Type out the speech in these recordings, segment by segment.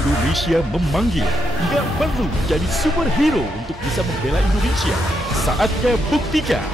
Indonesia memanggil. Tidak perlu jadi superhero untuk bisa membela Indonesia. Saatnya buktikan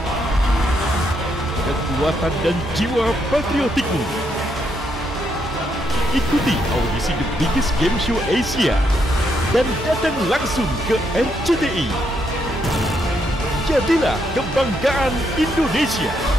kekuatan dan jiwa patriotikmu. Ikuti audisi The Biggest Game Show Asia dan datang langsung ke RCTI. Jadilah kebanggaan Indonesia.